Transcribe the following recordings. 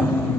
now.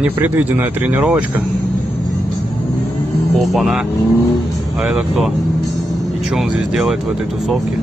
Непредвиденная тренировочка. Опа-на. А это кто? И что он здесь делает в этой тусовке?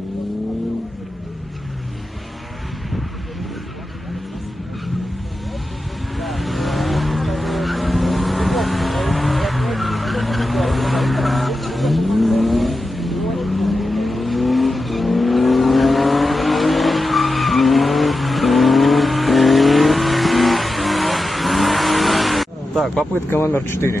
Так, попытка номер 4.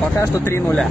Пока что 3 нуля.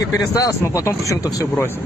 Маленький переставился, но потом почему-то все бросил.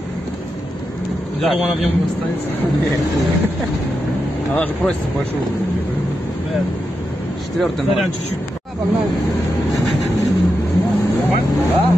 Я думал, она в нем останется. Она же просится большую. Четвертый номер. чуть-чуть. Погнали. Нормально? Да?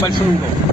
Большой угол.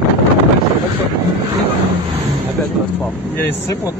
Опять проспал. Я и сыпал.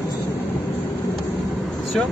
Все?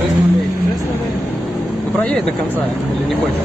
6 нулей. Ну проедь до конца, или не хочешь?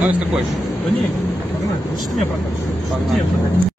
Ну, если хочешь. Да не, погнали. Лучше ты меня прокатишь. Погнали. Нет.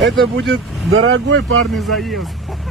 Это будет дорогой парный заезд.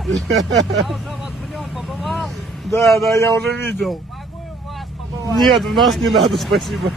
Я уже вот в нем побывал, Да, да, я уже видел. могу и у вас побывать. Нет, в нас не надо, спасибо.